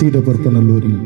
சீதபற்பநல்லூரில்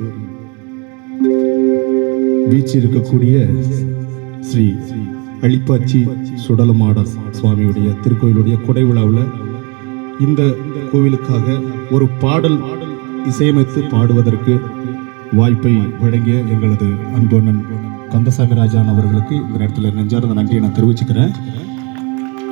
வீச்சிருக்கக்கூடிய ஸ்ரீ அழிப்பாச்சி சுடலமாடர் சுவாமியுடைய திருக்கோயிலுடைய கொடை விழாவில் இந்த கோவிலுக்காக ஒரு பாடல் இசையமைத்து பாடுவதற்கு வாய்ப்பை வழங்கிய எங்களது அன்பண்ணன் கந்தசாமி ராஜான் அவர்களுக்கு இந்த நேரத்தில் நெஞ்சார்ந்த நன்றியை நான் தெரிவிச்சுக்கிறேன்.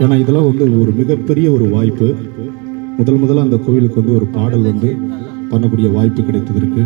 ஏன்னா இதெல்லாம் வந்து ஒரு மிகப்பெரிய ஒரு வாய்ப்பு. முதல் முதல்ல அந்த கோவிலுக்கு வந்து ஒரு பாடல் வந்து பண்ணக்கூடிய வாய்ப்பு கிடைத்ததற்கு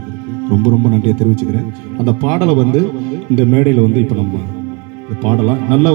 ரொம்ப ரொம்ப நன்றியை தெரிவிச்சுக்கிறேன். அந்த பாடலை வந்து இந்த மேடையில் வந்து இப்போ நம்ம பாடலாம். நல்ல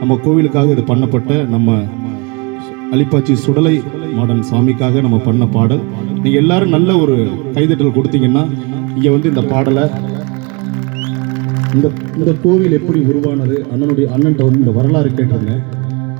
நம்ம கோவிலுக்காக இது பண்ணப்பட்ட நம்ம அலிப்பாச்சி சுடலை மாடன் சாமிக்காக நம்ம பண்ண பாடல். நீங்கள் எல்லாரும் நல்ல ஒரு கைதட்டல் கொடுத்தீங்கன்னா இங்கே வந்து இந்த பாடலை இந்த இந்த கோவில் எப்படி உருவானது அண்ணனுடைய அண்ணன்ட்ட வந்து இந்த வரலாறு கேட்டிருந்தேன்.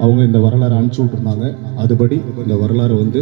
அவங்க இந்த வரலாறு அனுப்பிச்சி விட்ருந்தாங்க அதுபடி இந்த வரலாறை வந்து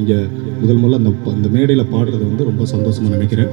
இங்கே முதல் முதல்ல அந்த இந்த மேடையில் பாடுறது வந்து ரொம்ப சந்தோஷமாக நினைக்கிறேன்.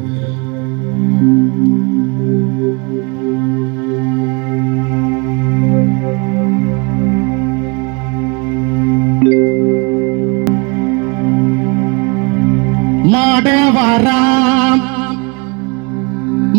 மாடவராம்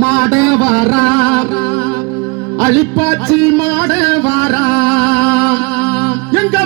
மாடவராம் அழிப்பாச்சி மாடவராம்.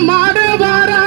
எங்க மாடவரா?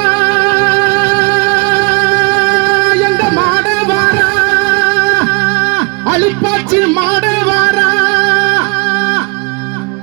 எங்க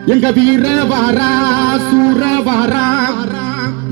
எங்க வீர வாரா சூர வாரா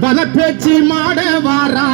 வனப்பேச்சி மாட வாரா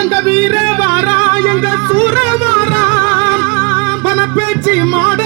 எங்க வீர வாரா எங்க சூர வாரா வனப்பேச்சி மாட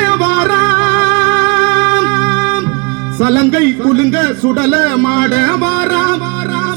சலங்கை குலுங்க சுடல மாட வாரா.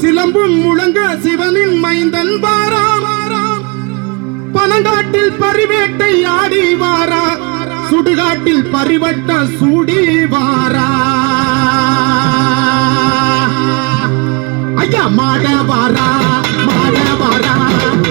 சிலம்பும் முழங்க சிவனின் மைந்தன் வாரா. பனங்காட்டில் பரிவேட்டை ஆடி வாரா. சுடுகாட்டில் பரிவட்ட சூடி வாரா. ஐயா மாட வாரா மாட வாரா.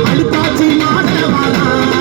அழுத்தாச்சி மாட வாரா.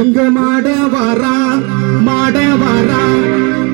எங்க மாட வரா மாட வரா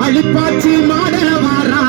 அழிப்பாச்சி மாட வரா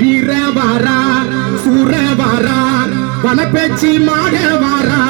வீர வரா சுர வரா வனப்பேச்சி மாட வரா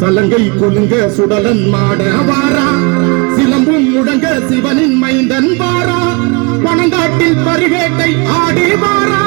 சலங்கை கொலுங்க சுடலன் மாட வாரா சிலம்பும் முடங்க சிவனின் மைந்தன் வாரா? பணங்காட்டில் பரிவேட்டை ஆடி வாரா?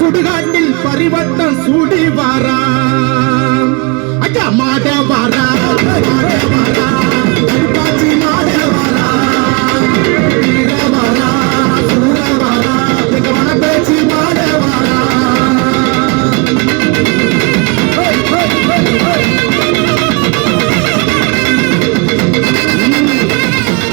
சுடுகாட்டில் பரிவட்டம் சூடி வாரா? ஐயா மாட வாரா மாட வாரா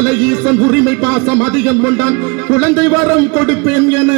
பிரம்மதேசம் ஈசன் உரிமை பாசம் அதிகம் கொண்டான். குழந்தை வரம் கொடுப்பேன் என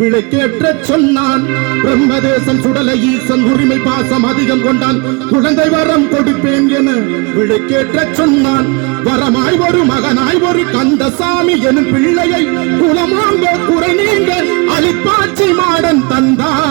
விளக்கேற்ற சொன்னான். பிரம்மதேசம் சுடல ஈசன் உரிமை பாசம் அதிகம் கொண்டான். குழந்தை வரம் கொடுப்பேன் என விளக்கேற்ற சொன்னான். வரமாய் ஒரு மகனாய் ஒரு கந்தசாமி எனும் பிள்ளையை குலமாங்க குறை நீங்க அழிப்பாச்சி மாடன் தந்தான்.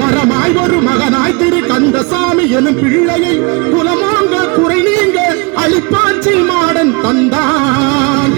வரமாய் ஒரு மகனாய் திரு கந்தசாமி எனும் பிள்ளையை குலமாங்க அவன்தான்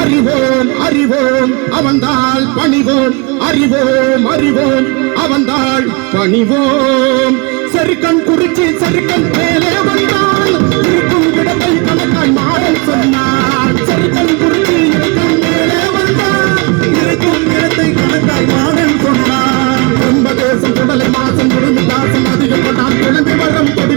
அறிவோம் அறிவோம் அவன்தாள் பணிவோம். அறிவோம் அறிவோம் அவன்தாள் பணிவோம். செருக்கன் குறிச்சி செருக்கன் மேலே வந்தான்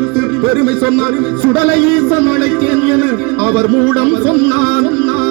ஐயனாறு பெருமை சொன்னார். சுடலை ஈசன் அழைத்தேன் என அவர் மூடம் சொன்னான்.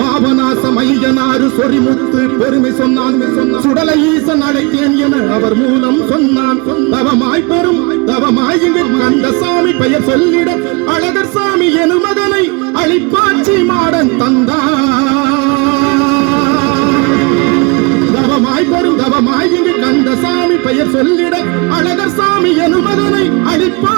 பாபநாசம் ஐயனாறு சொரிமுத்து பெருமை சொன்னான். சுடலை ஈசன் அழைத்தேன் என அவர் மூலம் சொன்னான். தவமாய் பெரும் தவமாய் இங்கு கந்தசாமி பெயர் சொல்லிட அழகர் சாமி எனும் மகனை அழிப்பாச்சி மாடன் தந்தான்.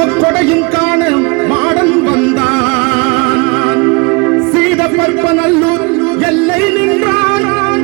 சாமக்கொடையும் காண மாடன் வந்தான். சீத பற்ப நல்லூர் எல்லை நின்றான்.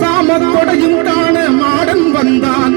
சாமக்கொடையும் காண மாடன் வந்தான்.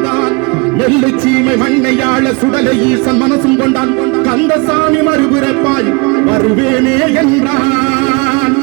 நெல்லு சீமை மண்ணையாள சுடலை ஈசன் மனசும் கொண்டான். கந்தசாமி மறுபிறப்பாய் வருவேனே என்றான்.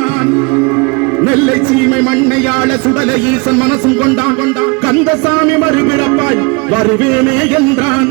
நெல்லை சீமை மண்ணையாள சுடல ஈசன் மனசும் கொண்டான் கொண்டான். கந்தசாமி மறுபிறப்பாய் வருவேனே என்றான்.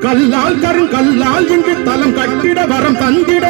கல்லால் கருங்கல்லால் இங்கு தலம் கட்டிட வரம் தந்திட.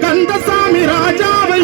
கந்தசாமி ராஜாவை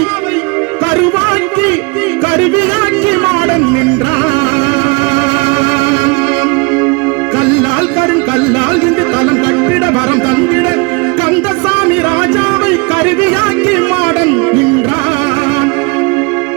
கருவாக்கி கருவியாக்கி மாடன் நின்றான். கல்லால் கருங்கல்லால் இங்கு தலம் கட்டிட வரம் தந்திட. கந்தசாமி ராஜாவை கருவியாக்கி மாடன் நின்றான்.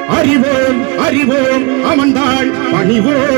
அறிவோம் அறிவோம் அவன்தாள் பணிவோம்.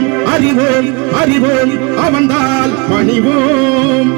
அறிவோம் அறிவோம் அவந்தால் பணிவோம்.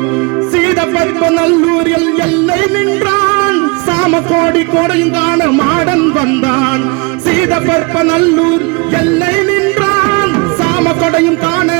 சீதப்பற்ப நல்லூரில் எல்லை நின்றான். சாம கோடி கோடையும் மாடன் வந்தான். சீதப்பற்ப நல்லூர் எல்லை நின்றான். சாம கொடையும் காண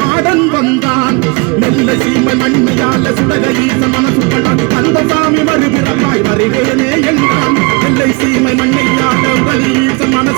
மாடன் வந்தான். நெல்ல சீமை மண்மையால சுடக ஈச மனசு கொண்டான். அந்த சாமி மறுபிறப்பாய் வருவேனே என்றான். நெல்லை சீமை மண்ணையால உடல் ஈச மனசு